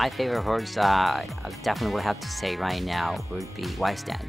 My favorite horse, uh, I definitely would have to say right now, would be Wise Dan.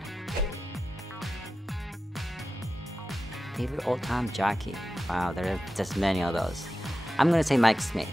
Favorite old-time jockey? Wow, there are just many of those. I'm gonna say Mike Smith.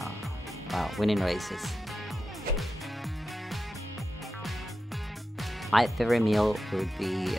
Oh, wow, winning races. My favorite meal would be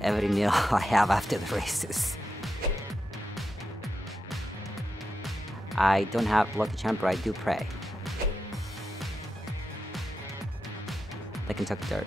every meal I have after the races. I don't have Lucky but I do pray. The Kentucky Derby.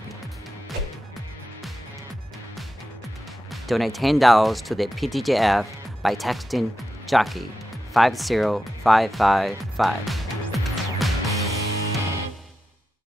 Donate $10 to the PDJF by texting jockey 50555.